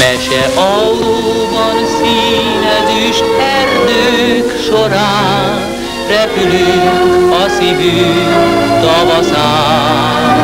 Mese autóban színezüst erdők során Repülünk a szívünk tavaszán.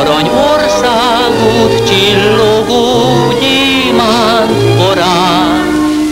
Arany országút csillogó gyémánt korán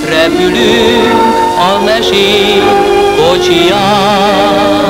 Repülünk a mesék kocsiján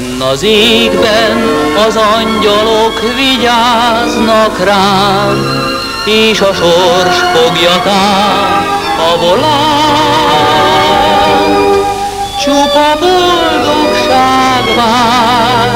Fenn az égben az angyalok vigyáznak rám, és a sors fogja a volánt. Csupa boldogság vár,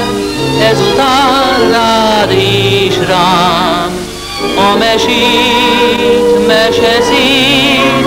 ezután rád és rám, a mesét meseszét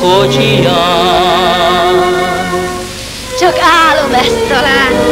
kocsiján. Csak álom ezt talán,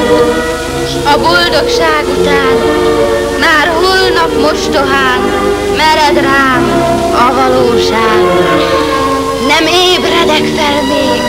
a boldogság után, már holnap mostohán mered rám a valóság. Nem ébredek fel még,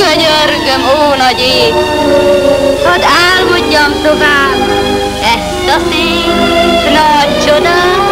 könyörgöm, ó nagy ég, hadd álmodjam tovább ezt a szép nagy csodát.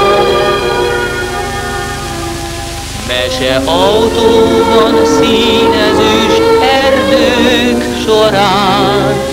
Mese autóban színezős erdők során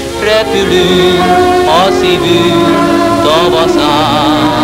repülünk a szívünk tavaszán.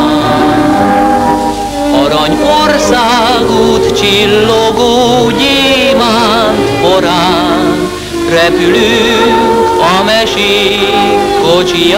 Arany országút csillogó gyémánt porán repülünk a mesék kocsiján.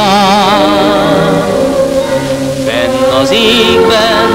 Fenn az égben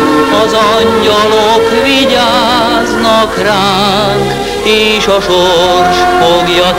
az angyalok vigyáznak ránk, és a sors fogja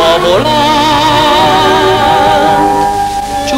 a volánt.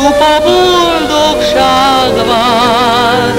Csupa boldogság vár,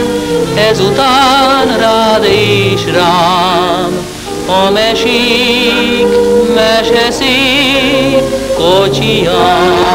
ezután rád és rám, a mesék meseszép kocsiján.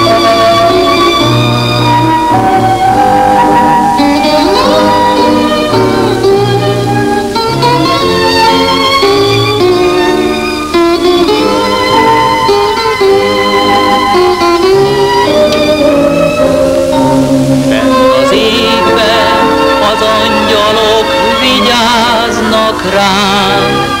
Ránk,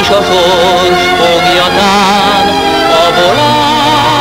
és a sors fogja tán a volánt.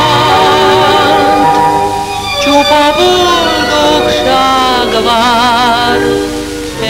Csupa boldogság vár,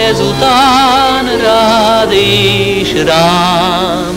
ezután rád és rám.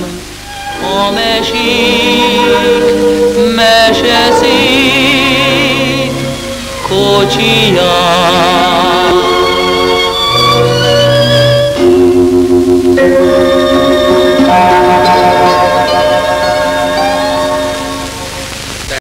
A mesék meseszék kocsiján.